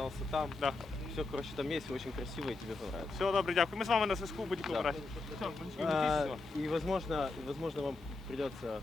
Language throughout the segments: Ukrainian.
Остался там. Да. Все, короче, там есть, очень красиво и тебе понравится. Все, добре, дякую. Ми з вами на зв'язку, будь-якого Да. Все, А, и возможно, и возможно вам придется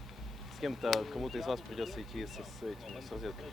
с кем-то, кому-то из вас придется идти с, с этим, с розеткой.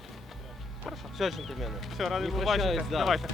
Хорошо. Все, джентльмены. Все, радий Не був бачити. прощаюсь, да. Давайте.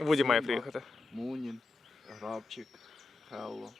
Вуді має приїхати. Мунін, Грабчик, Хелло,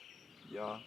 я.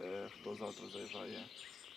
Е, хто завтра заїжджає?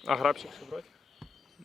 А грабчик ще брати?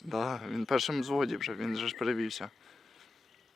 Да, він в першому взводі вже, він же ж перевівся.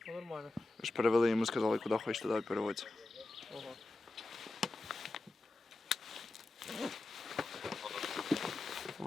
Ну, нормально. Ж перевели йому, сказали, куди хочеш туди переводься. Ого.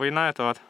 Війна це от.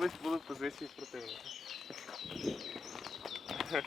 Колись були позиції противника.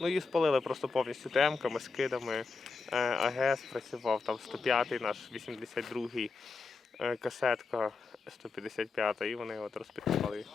Ну, її спалили просто повністю ТМ-ками, скидами. Е, АГС працював, там 105-й наш, 82-й е, касетка 155 і вони от розпіткали їх.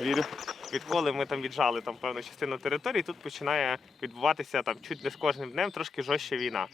Вірю. Відколи ми там віджали там певну частину території, тут починає відбуватися там чуть не з кожним днем трошки жорстче війна.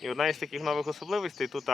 І одна із таких нових особливостей тут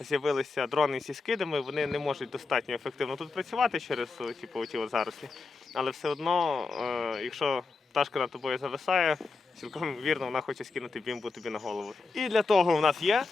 з'явилися дрони зі скидами. Вони не можуть достатньо ефективно тут працювати через типу, оті от зарослі. Але все одно, е, якщо пташка над тобою зависає, цілком вірно, вона хоче скинути бімбу тобі на голову. І для того в нас є.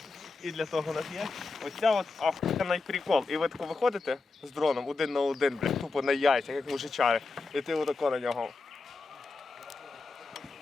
І для того у нас є оця от ахуєнний прикол. І ви тако виходите з дроном один на один, блядь, тупо на яйцях, як мужичари. І ти отако на нього.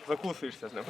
Закусуєшся з ним.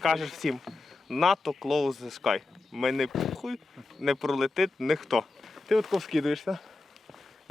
Кажеш всім, НАТО close the sky. Мене похуй, не пролетить ніхто. Ти отко скидуєшся.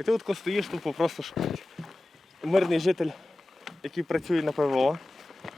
І ти отко стоїш тупо просто шукаєш. Мирний житель, який працює на ПВО.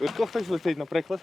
І отко хтось летить, наприклад.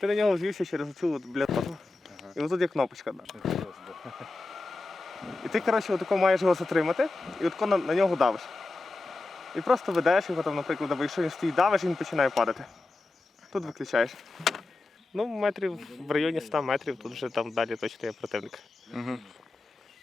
Ти на нього звівся через цю от блядоту. І отут є кнопочка. Да. І ти, коротше, отако маєш його затримати, і отако на, на нього давиш. І просто ведеш його там, наприклад, або якщо він стоїть, давиш, він починає падати. Тут виключаєш. Ну, метрів в районі 100 метрів, тут вже там далі точно є противник. Угу.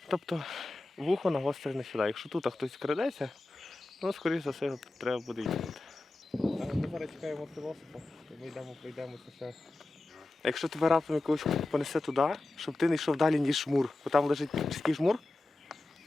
Тобто вухо нагострене сюди. Якщо тут хтось крадеться, ну, скоріш за все, його треба буде їхати. Ми зараз чекаємо філософа, ми йдемо, пройдемося ще. Якщо тебе раптом якогось понесе туди, щоб ти не йшов далі, ніж шмур, бо там лежить піський жмур,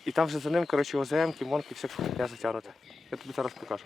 і там вже за ним, коротше, ОЗМки, монки, все хуйня затягнута. Я тобі зараз покажу.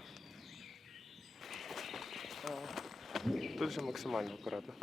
Тут вже максимально акуратно.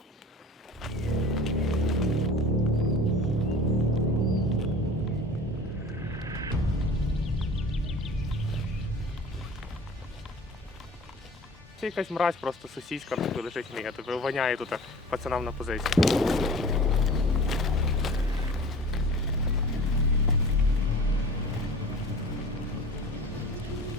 Це якась мразь просто сусідська лежить мені, тобі воняє тут пацанам на позиції.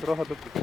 Дорога до тут.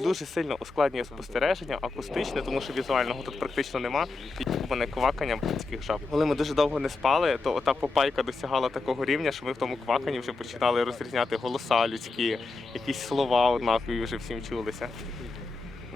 Дуже сильно ускладнює спостереження, акустичне, тому що візуального тут практично нема. І мене квакання б***ських жаб. Коли ми дуже довго не спали, то ота попайка досягала такого рівня, що ми в тому кваканні вже починали розрізняти голоса людські, якісь слова однакові вже всім чулися.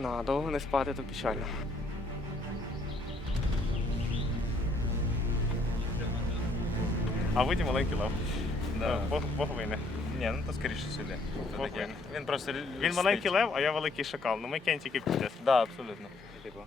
Ну, а довго не спати, то печально. А виді маленький лев. Да. Бог, Бог винен. Ні, ну то скоріше сюди. То таке. Він просто Він маленький лев, а я великий шакал. Ну ми кентики піздець. Да, абсолютно. Типу.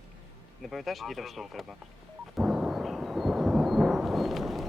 Не пам'ятаєш, який там штурм треба?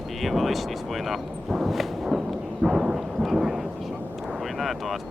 Її величність війна. Війна то ад.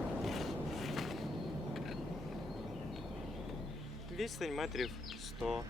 Відстань метрів 100,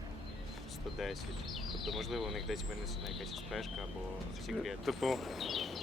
110. Тобто, можливо, у них десь винесена якась спешка або секрет. Типу,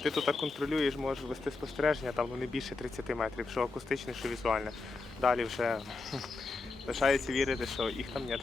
ти тут так контролюєш, можеш вести спостереження, там ну, не більше 30 метрів, що акустичне, що візуальне. Далі вже лишається вірити, що їх там нет.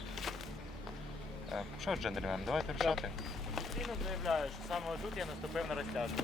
Е, Що, джентльмен, давайте рушати. Офіційно заявляю, що саме тут я наступив на розтяжку.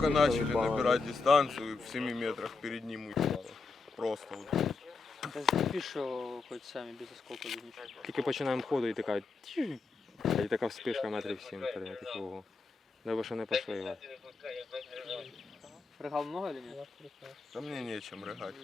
Только начали набирать дистанцию, в 7 метрах перед ним уебало. Просто вот. Пішов хоч самі без осколку нічого. Тільки починаємо ходу і така. тю, І така вспишка метрів сім вперед. Такого. Дай що не пішли. його. Ригал много или ні? Да мне нечем рыгать.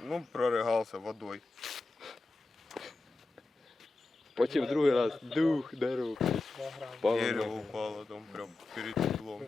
Ну, прорыгался водой. Потім другий раз дух. Впало Дерево упало там прям перед углом.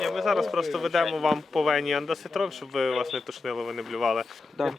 Ні, ми зараз просто ведемо вам по вені андоситрон, щоб ви вас не тушнило, ви не блювали. Да.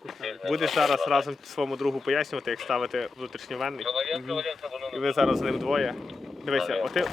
Будеш зараз разом своєму другу пояснювати, як ставити внутрішньовенний. І ви зараз з ним двоє. Дивися, оти.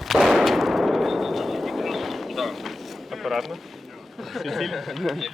Акуратно.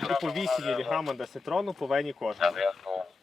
Типу 8 мг андоситрону по вені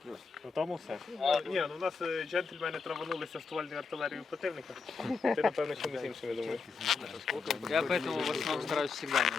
кожного. На тому все. Ні, ну у нас е, джентльмени траванулися ствольною артилерією противника. Ти, напевно, чимось іншим я думаю. Я поэтому в основном стараюсь всегда не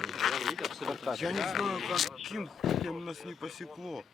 видеть абсолютно. Я не знаю, каким хуем нас не посекло.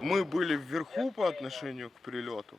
Мы были вверху по отношению к прилету.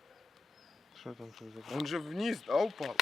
Що там що за Он же вниз, да, упал?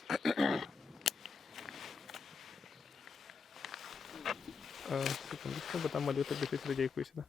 Е, Секундочку, бо там малюта біжить радійкою сюди.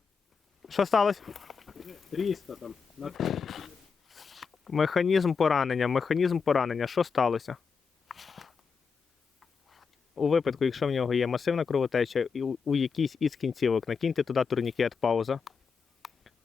Що сталося? 300 там. Механізм поранення, механізм поранення. Що сталося? У випадку, якщо в нього є масивна кровотеча і у, у якійсь із кінцівок, накиньте туди турнікет, пауза.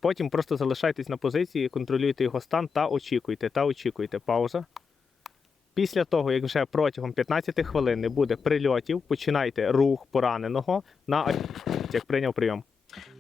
Потім просто залишайтесь на позиції, контролюйте його стан та очікуйте, та очікуйте. Пауза. Після того, як вже протягом 15 хвилин не буде прильотів, починайте рух пораненого на як прийняв прийом.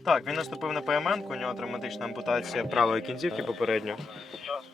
Так, він наступив на ПМН, у нього травматична ампутація правої кінцівки попередньо.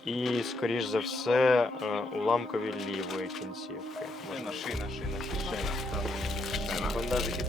І, скоріш за все, е, уламкові лівої кінцівки. Шина, шина, шина, шина. Бандажики.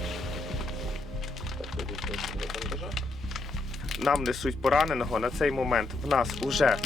Нам несуть пораненого. На цей момент в нас уже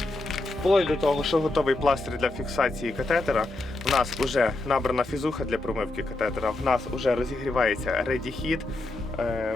вплоть до того, що готовий пластир для фіксації катетера. В нас вже набрана фізуха для промивки катетера. В нас вже розігрівається редіхід.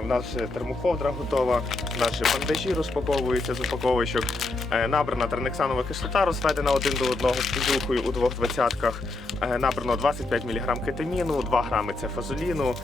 В нас вже термоковдра готова. Наші бандажі розпаковуються з упаковочок. Е, набрана тернексанова кислота, розведена один до одного з фізухою у двох двадцятках. Е, набрано 25 мг кетаміну, 2 грами цефазоліну.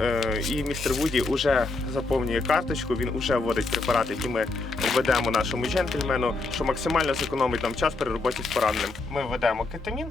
Е, і містер Вуді вже заповнює карточку, він вже вводить препарати, які ми введемо нашому джентльмену, що максимально зекономить нам час при роботі з пораненим. Ми введемо кетамін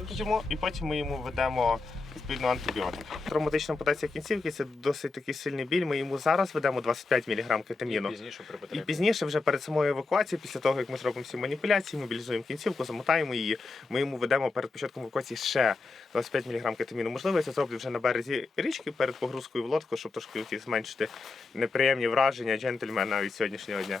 і потім ми йому введемо відповідно антибіотик. Травматична ампутація кінцівки це досить такий сильний біль. Ми йому зараз ведемо 25 мг кетаміну. Пізніше при І пізніше, вже перед самою евакуацією, після того як ми зробимо всі маніпуляції, мобілізуємо кінцівку, замотаємо її. Ми йому ведемо перед початком евакуації ще 25 мг кетаміну. Можливо, я це зроблю вже на березі річки перед погрузкою в лодку, щоб трошки зменшити неприємні враження джентльмена від сьогоднішнього дня.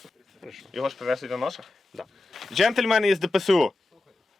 Його ж привезли до ноша? Да. Джентльмени із ДПСУ.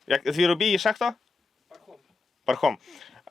Як звіробій і ще хто? Пархом.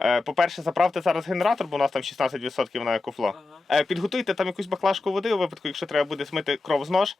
Е, По-перше, заправте зараз генератор, бо у нас там 16% на екофло. Е, Підготуйте там якусь баклажку води у випадку, якщо треба буде смити кров з нож,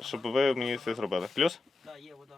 щоб ви мені це зробили. Плюс? Да, є вода.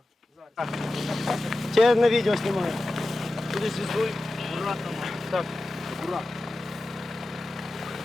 Зараз. На видео снимаю. Туди звіздуй, акуратно. Так, акуратно.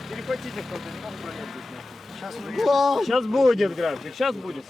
Перехватите кто-то, не надо проехать. Сейчас будет, График, сейчас будет.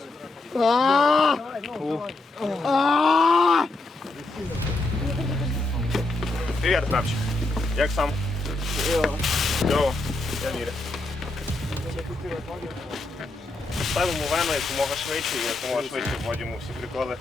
Привіт, хлопчик. Як сам? Йо, я вірю. Ставимо вену якомога швидше і якомога швидше вводимо всі приколи.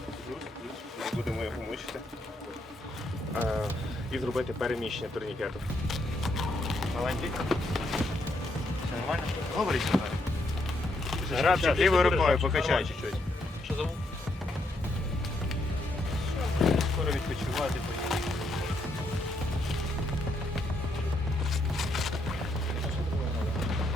Не будемо його мучити. І зробити переміщення турнікету. Маленький. Все нормально? Говори сюди. Грабчик, Лівою рукою покачай чуть-чуть. Що за Скоро відпочивати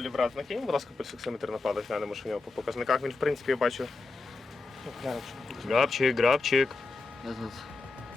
поїдемо. Олі брат, накинь, будь ласка, пульсоксиметр на палець, глянемо, що в нього по показниках. Він, в принципі, я бачу. Ну, глянемо, що. Грабчик, грабчик.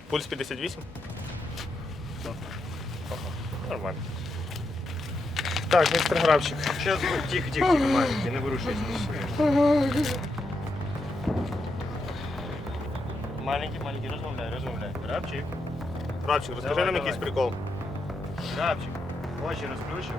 Пульс 58? Ага, нормально. Так, містер Грабчик. Сейчас. Тихо, тихо, тихо, маленький, не вирушайся. Маленький, маленький, розмовляй, розмовляй. Грабчик, Грабчик, розкажи Давай, нам давай. якийсь прикол. грабчик. Очі розплющив.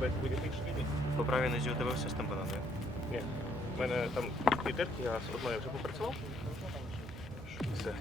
Буде більше війни. По правій нозі у тебе все стампанує? У мене там дві дирки, я з одною вже попрацював. Все.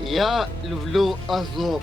Я люблю Азов.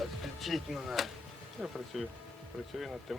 Отключіть мене. Я працюю. Працюю над тим.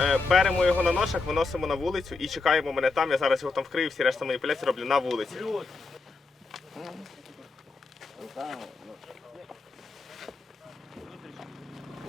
Е, Беремо його на ношах, виносимо на вулицю і чекаємо мене там. Я зараз його там вкрию, всі решта маніпуляції роблю на вулиці.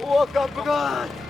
О, кабрать!